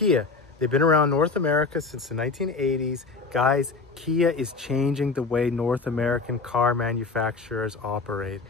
Kia. They've been around North America since the 1980s. Guys, Kia is changing the way North American car manufacturers operate.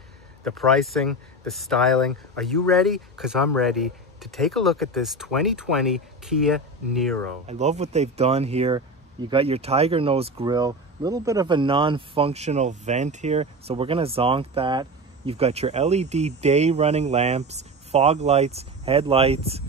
The pricing, the styling. Are you ready? Because I'm ready to take a look at this 2020 Kia Niro. I love what they've done here. You got your tiger nose grill, a little bit of a non-functional vent here. So we're gonna zonk that. You've got your LED day running lamps, fog lights, headlights,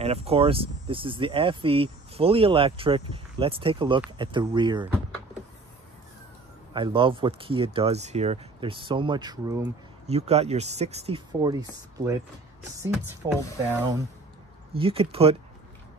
and of course, this is the FE, fully electric. Let's take a look at the rear. I love what Kia does here. There's so much room. You've got your 60-40 split, seats fold down. You could put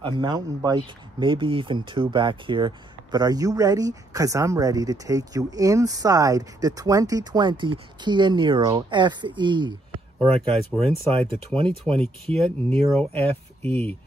a mountain bike, maybe even two back here. But are you ready? Because I'm ready to take you inside the 2020 Kia Niro FE. All right, guys, we're inside the 2020 Kia Niro FE.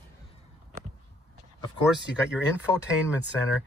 Of course, you got your infotainment center,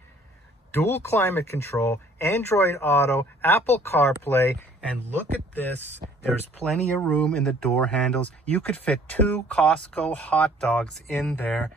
dual climate control, Android Auto, Apple CarPlay, and look at this. There's plenty of room in the door handles. You could fit two Costco hot dogs in there.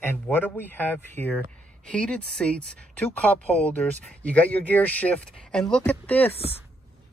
And what do we have here? heated seats, two cup holders, you got your gear shift, and look at this.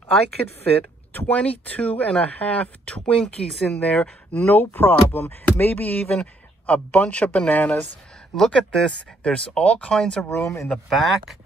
I could fit 22 and a half Twinkies in there, no problem. Maybe even a bunch of bananas. Look at this. There's all kinds of room in the back.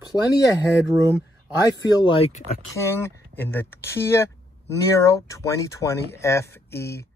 Plenty of headroom. I feel like a king in the Kia Niro 2020 FE.